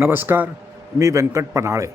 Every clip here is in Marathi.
नमस्कार मी व्यंकट पनाळे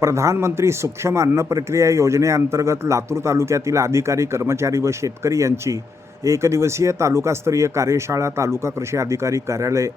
प्रधानमंत्री सूक्ष्म अन्न प्रक्रिया योजनेअंतर्गत लातूर तालुक्यातील अधिकारी कर्मचारी व शेतकरी यांची एकदिवसीय तालुकास्तरीय कार्यशाळा तालुका कृषी अधिकारी कार्यालय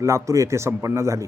लातूर येथे संपन्न झाली.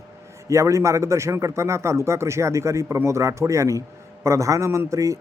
यावेळी मार्गदर्शन करताना तालुका कृषी अधिकारी प्रमोद राठोड यांनी प्रधानमंत्री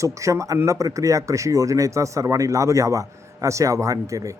सूक्ष्म अन्न प्रक्रिया कृषी योजनेचा सर्वांनी लाभ घ्यावा असे आवाहन केले.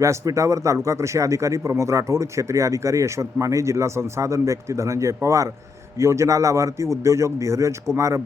व्यासपीठावर तालुका कृषी अधिकारी प्रमोद राठोड क्षेत्रीय अधिकारी यशवंत माने जिल्हा संसाधन व्यक्ती धनंजय पवार योजना लाभार्थी उद्योजक धीरज कुमार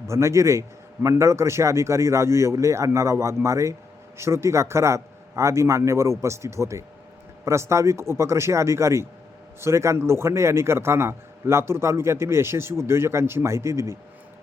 भनगिरे मंडळ कृषी अधिकारी राजू येवले अण्णाराव वाघमारे श्रुती गाखरात आदी मान्यवर उपस्थित होते. प्रस्ताविक उपकृषी अधिकारी सूर्यकांत लोखंडे यांनी करताना लातूर तालुक्यातील यशस्वी उद्योजकांची माहिती दिली.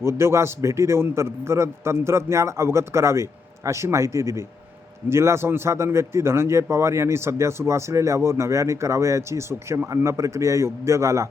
उद्योगास भेटी देऊन तंत्र तंत्रज्ञान अवगत करावे अशी माहिती दिली. जिल्हा संसाधन व्यक्ती धनंजय पवार यांनी सध्या सुरू असलेल्या व नव्याने करावयाची सूक्ष्म अन्न प्रक्रिया उद्योगाला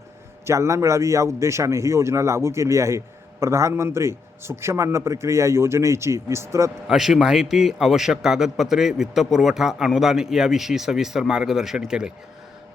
चालना मिळावी या उद्देशाने ही योजना लागू केली आहे. प्रधानमंत्री सूक्ष्म अन्न प्रक्रिया योजनेची विस्तृत अशी माहिती आवश्यक कागदपत्रे वित्तपुरवठा अनुदान याविषयी सविस्तर मार्गदर्शन केले.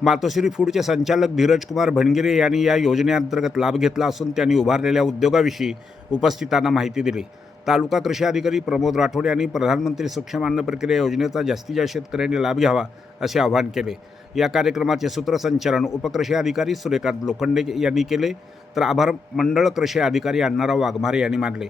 मातोश्री फूडचे संचालक धीरज कुमार भणगिरे यांनी या योजनेअंतर्गत लाभ घेतला असून त्यांनी उभारलेल्या उद्योगाविषयी उपस्थितांना माहिती दिली. तालुका कृषी अधिकारी प्रमोद राठोड यांनी प्रधानमंत्री सूक्ष्म अन्न प्रक्रिया योजनेचा जास्तीत जास्त शेतकऱ्यांनी लाभ घ्यावा असे आवाहन केले. या कार्यक्रमाचे सूत्रसंचालन उपकृषी अधिकारी सूर्यकांत लोखंडे यांनी केले. तर आभार मंडळ कृषी अधिकारी अण्णाराव वाघमारे यांनी मानले.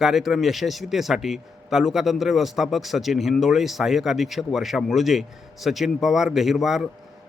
कार्यक्रम यशस्वीतेसाठी तालुका तंत्र व्यवस्थापक सचिन हिंदोळे सहाय्यक अधीक्षक वर्षा मुळजे सचिन पवार गहिरवार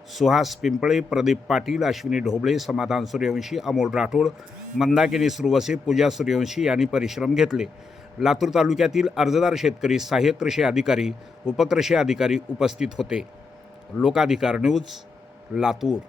सुहास पिंपळे प्रदीप पाटील अश्विनी ढोबळे समाधान सूर्यवंशी अमोल राठोड मंदाकिनी सुरवसे पूजा सूर्यवंशी यांनी परिश्रम घेतले. लातूर तालुक्यातील अर्जदार शेतकरी सहाय्यक कृषी अधिकारी उपकृषी अधिकारी उपस्थित होते. लोकाधिकार न्यूज लातूर.